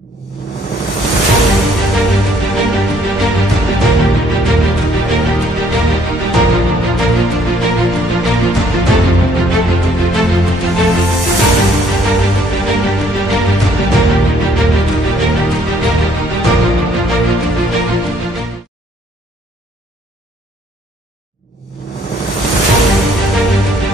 you